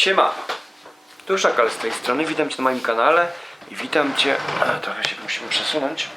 Siema! Tu Szakal z tej strony, witam Cię na moim kanale i witam Cię, trochę się musimy przesunąć,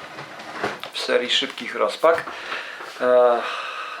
w serii szybkich rozpak e,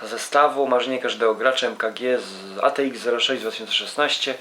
zestawu Marzenie Każdego Gracza MKG z ATX 06 2016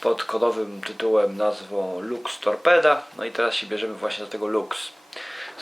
pod kodowym tytułem, nazwą Lux Torpeda. No i teraz się bierzemy właśnie do tego Lux.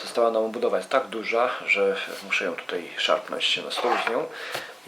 Została nam budowa jest tak duża, że muszę ją tutaj szarpnąć się na nią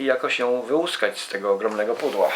i jakoś ją wyłuskać z tego ogromnego pudła.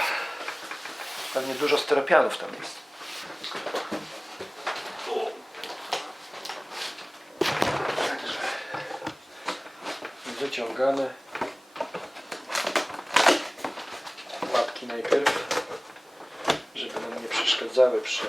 Pewnie dużo steropianów tam jest. Także wyciągamy łapki najpierw, żeby nam nie przeszkadzały przy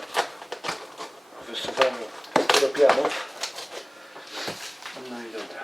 wysuwaniu steropianów. No i dobra.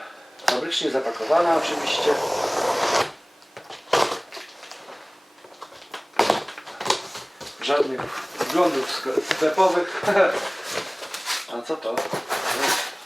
Fabrycznie zapakowana oczywiście. Żadnych wglądów sk- sklepowych. A co to?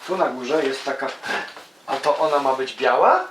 Tu na górze jest taka. A to ona ma być biała?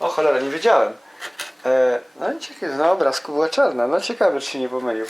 O cholera, nie wiedziałem. E, no ciekawe, na obrazku była czarna. No ciekawe, czy się nie pomylił.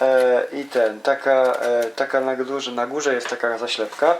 E, I ten, taka, e, taka na, górze, na górze jest taka zaślepka.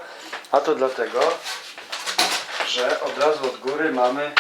A to dlatego, że od razu od góry mamy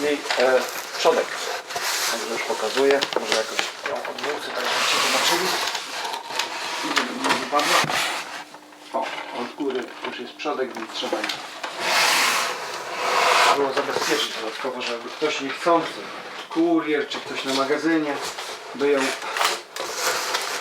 jej e, przodek. Także już pokazuję. Może jakoś ją odwrócę, tak żebyście zobaczyli. Żeby nie wypadło. O, od góry już jest przodek, więc trzeba było zabezpieczyć dodatkowo, żeby ktoś niechcący, kurier czy ktoś na magazynie by ją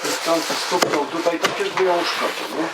niechcący stuknął tutaj, to przecież by ją uszkodził, nie?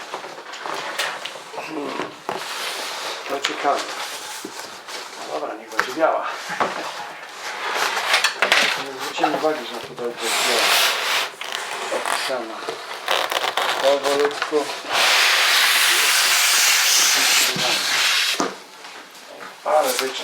Hmm. To ciekawe. No dobra, niech będzie biała. Nie zwróciłem uwagi, że to jest biała. Opisana. Powolutku. Ale bycza.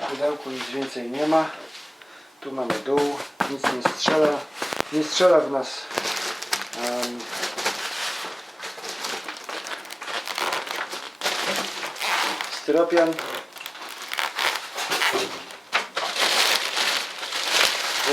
W pudełku nic więcej nie ma. Tu mamy dół. Nic nie strzela. Nie strzela w nas em, styropian.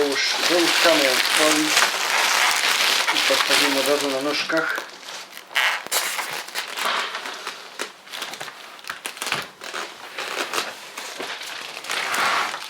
Wyłóż, wyłuskamy ją z i postawimy od razu na nóżkach.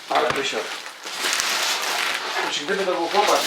Ale wysior. Znaczy, gdyby to był chłopak,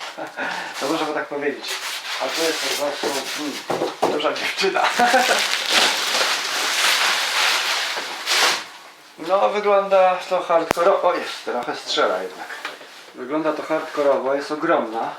to można by tak powiedzieć. A to jest po prostu hmm, duża dziewczyna. No, wygląda to hardkorowo. O, jest, trochę strzela jednak. Wygląda to hardkorowo, jest ogromna.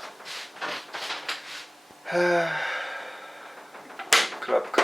Klapka.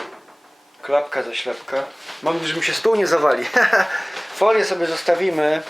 Klapka ze ślepka. Mam nadzieję, że mi się stół nie zawali. Folię sobie zostawimy,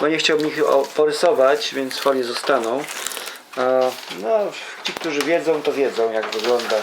bo nie chciałbym ich porysować, więc folie zostaną. No, ci, którzy wiedzą, to wiedzą, jak wygląda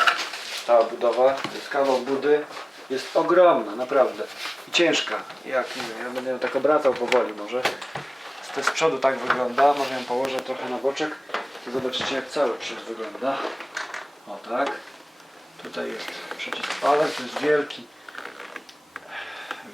cała budowa. Jest kawał budy. Jest ogromna, naprawdę. I ciężka. Jak nie wiem, ja będę ją tak obracał powoli może. To z przodu tak wygląda. Może ją położę trochę na boczek. To zobaczycie, jak cały przód wygląda. O tak. Tutaj jest przycisk power, to jest wielki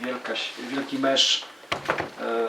wielka, wielki mesz. E,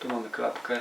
tu mamy klapkę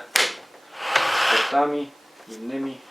z portami, innymi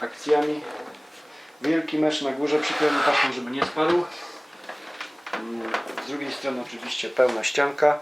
akcjami. Wielki mesz na górze przyklejony taśmą, żeby nie spadł. Mm, Z drugiej strony oczywiście pełna ścianka.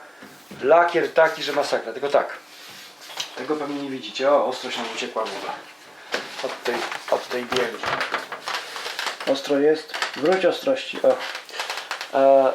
Lakier taki, że masakra. Tylko tak. Tego pewnie nie widzicie. O, ostrość nam uciekła w ogóle. Od tej, od tej bieli. Ostro jest. Wróć ostrości. O. E,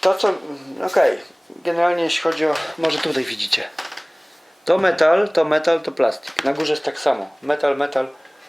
to co, okej, generalnie jeśli chodzi o, może tutaj widzicie. To metal, to metal, to plastik. Na górze jest tak samo. Metal, metal,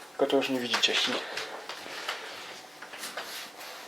tylko to już nie widzicie.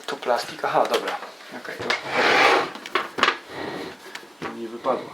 Tu plastik, aha, dobra. Okej, to nie wypadło.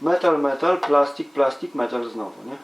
Metal, metal, plastik, plastik, metal znowu, nie?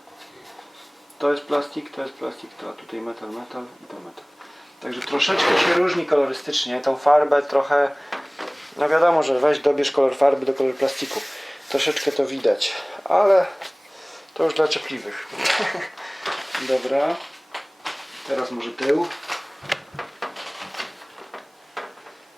To jest plastik, to jest plastik, to a tutaj metal, metal i to metal. Także troszeczkę się różni kolorystycznie. Tą farbę trochę no wiadomo, że weź dobierz kolor farby do koloru plastiku. Troszeczkę to widać, ale to już dla czepliwych. Dobra. Teraz może tył.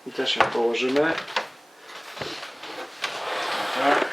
I też ją położymy. Tak.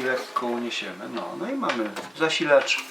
I lekko uniesiemy. No, no i mamy zasilacz.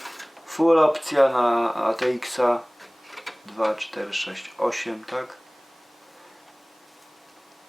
Full opcja na ATX-a 2, 4, 6, 8, tak?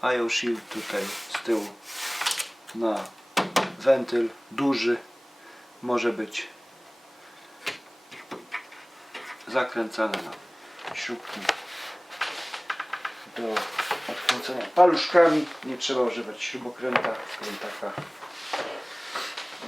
IO Shield tutaj z tyłu na wentyl duży może być zakręcany na śrubki do odkręcenia paluszkami. Nie trzeba używać śrubokręta, krętaka.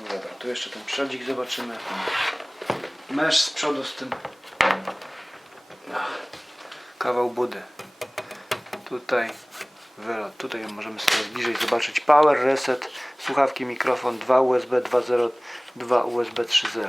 No Dobra, tu jeszcze ten przodzik zobaczymy. Mesz z przodu z tym kawał budy. Tutaj wylot. Tutaj możemy sobie bliżej zobaczyć power, reset, słuchawki, mikrofon, 2 USB 2.0, 2 USB 3.0.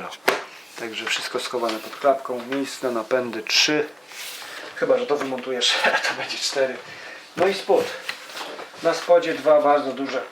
Także wszystko schowane pod klapką. Miejsce na napędy 3. Chyba, że to wymontujesz, to będzie 4. No i spód. Na spodzie dwa bardzo duże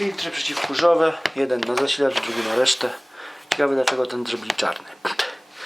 filtry przeciwkurzowe. Jeden na zasilacz, drugi na resztę. Ciekawe dlaczego ten zrobili czarny.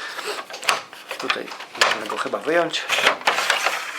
Tutaj możemy go chyba wyjąć.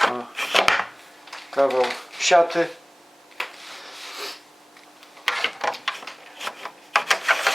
O, kawał siaty.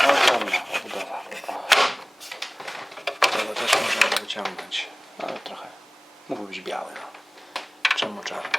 Ogromna obudowa. Tego też możemy wyciągnąć. Ale trochę mógł być biały. No. Czemu czarny?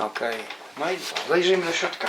Okej. No Zajrzyjmy do środka.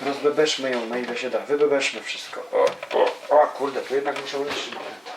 Rozbebeszmy ją na ile się da. Wybebeszmy wszystko. O, o, o kurde, tu jednak muszę użyć śrubokręta.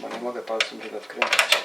Bo nie mogę palcem tego odkręcić.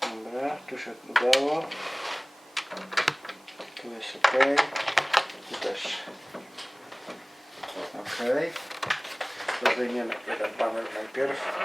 Dobra, tu się udało. Tu jest ok. Tu też. Ok. Zdejmiemy jeden panel najpierw.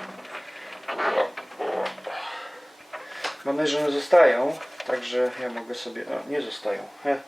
Mam nadzieję, że one zostają, także ja mogę sobie... O, nie zostają. He.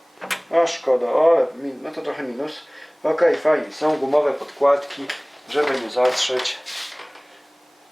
O, szkoda. O, no to trochę minus. Ok, fajnie. Są gumowe podkładki, żeby nie zatrzeć.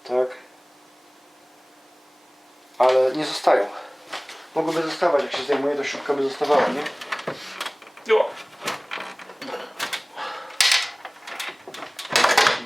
Tak. Ale nie zostają. Mogłyby zostawać, jak się zdejmuje, to śrubka by zostawała, nie? O.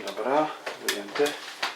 Dobra, wyjęty.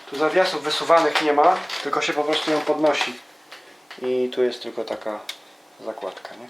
Tu zawiasów wysuwanych nie ma, tylko się po prostu ją podnosi. I tu jest tylko taka zakładka, nie?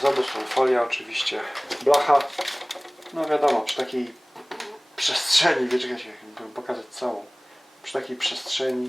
Z obu są folia oczywiście, blacha. No wiadomo, przy takiej przestrzeni, wiecie, bym pokazać całą. Przy takiej przestrzeni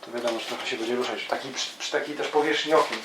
to wiadomo, że trochę się będzie ruszać. Taki, przy, przy takiej też powierzchni okien.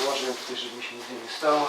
Wyłożę ją tutaj, żeby mi się nic nie stało.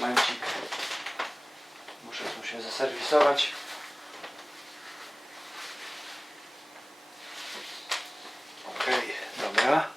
Momencik. Muszę tu zaserwisować. Okej, dobra.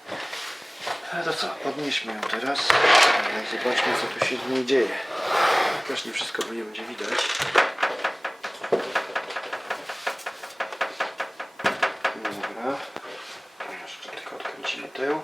A to co, podnieśmy ją teraz i zobaczmy co tu się z niej dzieje. Też nie wszystko nie będzie widać. Dobra. Jeszcze tylko odkręcimy tył,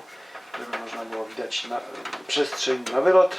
żeby można było widać na, przestrzeń na wylot.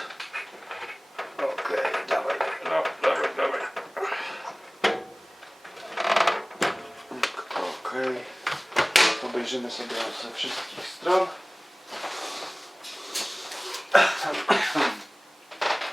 Okej, dawaj, no, dawaj, dawaj. Okej. Obejrzymy sobie ze wszystkich stron.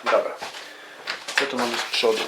Dobra. Co tu mamy z przodu?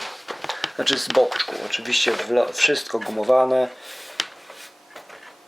Znaczy z boczku. Oczywiście wszystko gumowane.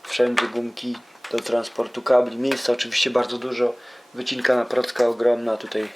Wszędzie gumki do transportu kabli. Miejsca oczywiście bardzo dużo. Wycinka na procka ogromna. Tutaj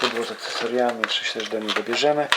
pudło z akcesoriami. Jeszcze się też do niej dobierzemy.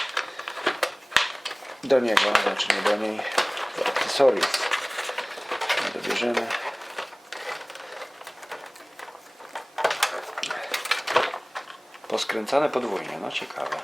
Do niego, znaczy nie do niej. Do akcesoriów. Dobierzemy. Poskręcane podwójnie, no ciekawe.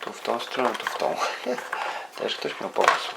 Tu w tą stronę, tu w tą. Też ktoś miał pomysł.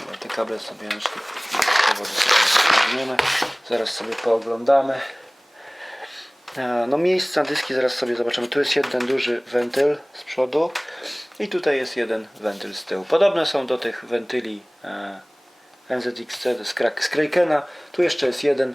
Dobra, te kable sobie sobie. Zaraz sobie pooglądamy. E, No miejsca, dyski zaraz sobie zobaczymy. Tu jest jeden duży wentyl z przodu i tutaj jest jeden wentyl z tyłu. Podobne są do tych wentyli NZXC z, Krak- z Krakena. Tu jeszcze jest jeden.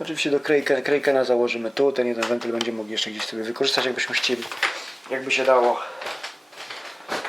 Oczywiście do Kraken- Krakena założymy tu. Ten jeden wentyl będziemy mogli jeszcze gdzieś sobie wykorzystać, jakbyśmy chcieli. Jakby się dało.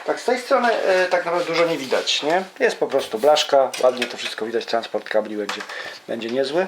Tak, z tej strony e, tak naprawdę dużo nie widać, nie? Jest po prostu blaszka, ładnie to wszystko widać, transport kabli będzie, będzie niezły.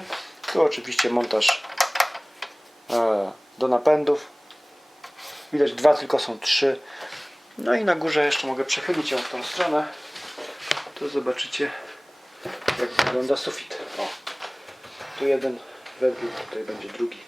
Tu oczywiście montaż e, do napędów. Widać dwa tylko są trzy. No i na górze jeszcze mogę przechylić ją w tą stronę. Tu zobaczycie jak wygląda sufit. O, tu jeden węgiel, tutaj będzie drugi.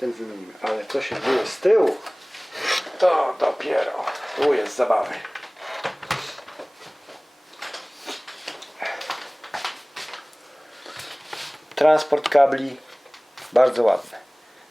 Ten wymienimy. Ale co się dzieje z tyłu? To dopiero. Tu jest zabawy. Transport kabli bardzo ładny.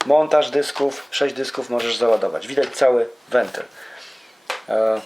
Montaż dysków, 6 dysków możesz załadować. Widać cały wentyl. E,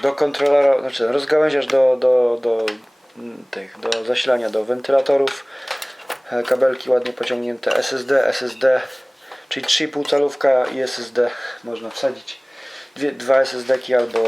Do kontrolera, znaczy rozgałęziasz do, do, do tych, do zasilania do wentylatorów. E, Kabelki ładnie pociągnięte. SSD, SSD, czyli 3,5 calówka i SSD można wsadzić. Dwie, dwa SSD-ki albo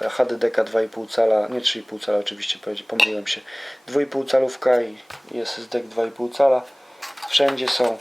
HDD-ka 2,5 cala, nie 3,5 cala oczywiście, pomyliłem się. 2,5 calówka i, i SSD 2,5 cala. Wszędzie są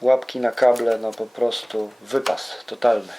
łapki na kable, no po prostu wypas totalny.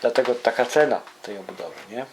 Dlatego taka cena tej obudowy, nie?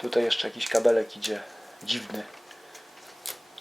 Tutaj jeszcze jakiś kabelek idzie dziwny.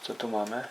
Co tu mamy?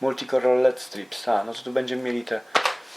Multicore LED strips. A, no to tu będziemy mieli te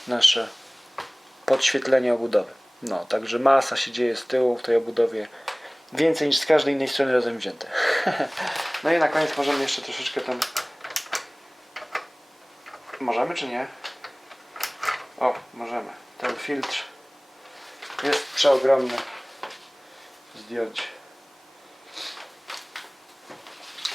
nasze podświetlenie obudowy. No, także masa się dzieje z tyłu w tej obudowie. Więcej niż z każdej innej strony razem wzięte. no i na koniec możemy jeszcze troszeczkę ten Możemy czy nie? O, możemy. Ten filtr jest przeogromny. Zdjąć.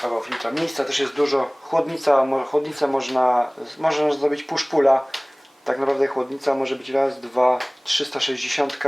Kawał filtra. Miejsca też jest dużo. Chłodnica, chłodnica można, można zrobić push-pula. Tak naprawdę chłodnica może być raz, dwa, 360.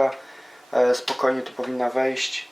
E, spokojnie tu powinna wejść.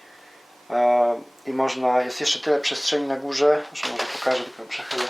E, I można, jest jeszcze tyle przestrzeni na górze, że może pokażę, tylko przechylę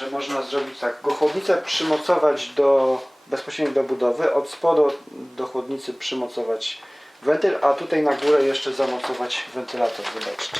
że można zrobić tak, go chłodnicę przymocować do, bezpośrednio do budowy, od spodu do chłodnicy przymocować wentyl, a tutaj na górę jeszcze zamocować wentylator, zobaczcie.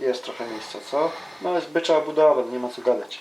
Jest trochę miejsca, co? No jest bycza budowa, nie ma co gadać.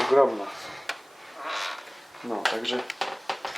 Ogromna. No, także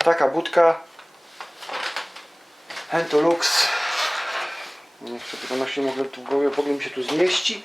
taka budka nie chcę tylko na siłę, w ogóle w ogóle mi się tu zmieści.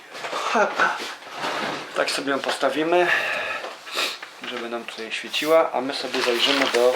Tak sobie ją postawimy, żeby nam tutaj świeciła, a my sobie zajrzymy do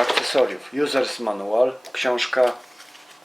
akcesoriów. User's Manual, książka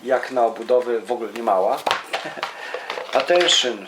jak na obudowy, w ogóle nie mała. Attention,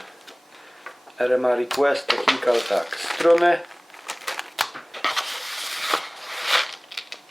RMA Request, Technical, tak, struny,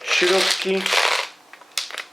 śrubki,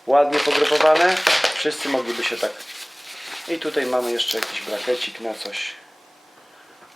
ładnie pogrupowane, wszyscy mogliby się tak... I tutaj mamy jeszcze jakiś brakecik na coś.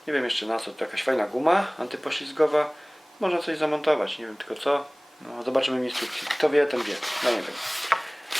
Nie wiem jeszcze na co, to jakaś fajna guma antypoślizgowa. Można coś zamontować, nie wiem tylko co. No, zobaczymy w instrukcji. Kto wie, ten wie. No nie wiem.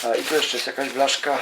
A, I tu jeszcze jest jakaś blaszka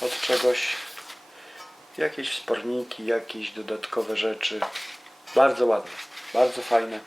od czegoś. Jakieś wsporniki, jakieś dodatkowe rzeczy. Bardzo ładne, bardzo fajne.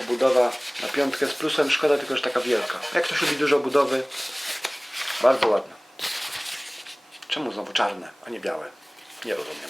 Obudowa na piątkę z plusem. Szkoda tylko, że taka wielka. Jak ktoś lubi dużo budowy, bardzo ładna. Czemu znowu czarne, a nie białe? Nie rozumiem.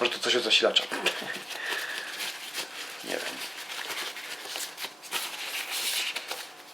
Może to coś od zasilacza. Nie wiem.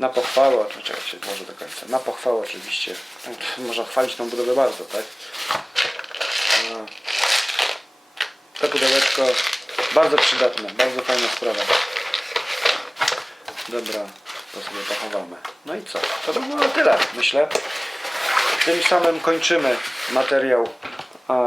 Na pochwałę, czekajcie, może do końca. Na pochwałę oczywiście. Można chwalić tą budowę bardzo, tak? To pudełeczko bardzo przydatne, bardzo fajna sprawa. Dobra, to sobie pochowamy. No i co? To by było tyle, myślę. Tym samym kończymy materiał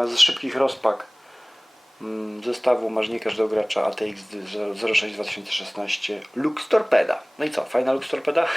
z szybkich rozpak zestawu marźnika do gracza ATX 06 2016 Lux Torpeda. No i co? Fajna Lux Torpeda?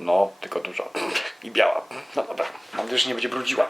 No, tylko dużo. I biała. No dobra. Mam nadzieję, że nie będzie brudziła.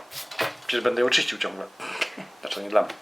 Przecież będę ją czyścił ciągle. Znaczy nie dla mnie.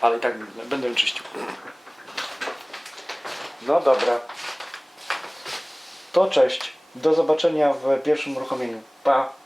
Ale i tak będę ją czyścił. No dobra. To cześć. Do zobaczenia w pierwszym uruchomieniu. Pa.